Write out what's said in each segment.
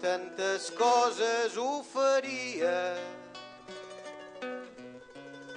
tantes coses ho faria.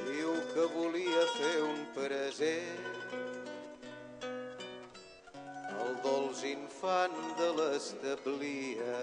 Diu que volia fer un present el dolç infant de l'establia.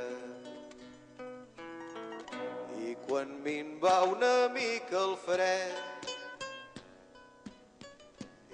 I quan minva una mica el fred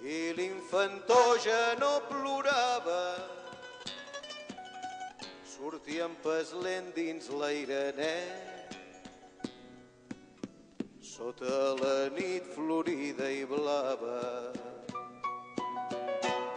i l'infantó ja no plorava, sortíem pas lent dins l'aire net sota la nit florida i blava.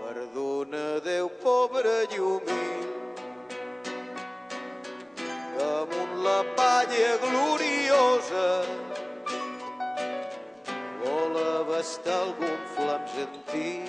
Perdona, Déu, pobre llumí, damunt la palla gloriosa vol abastar algun flam gentil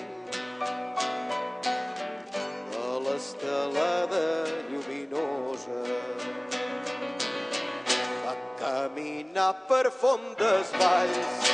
caminar per fondes valls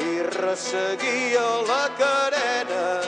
i resseguia la carena.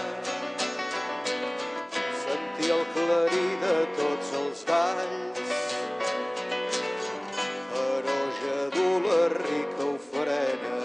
Sentia el clarí de tots els dalls, però ja du la rica ofrena.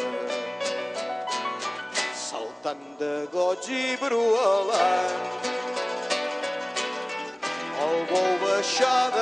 Saltant de goig i brualant, el bou baixar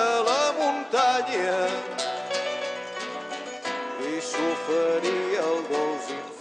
i s'oferia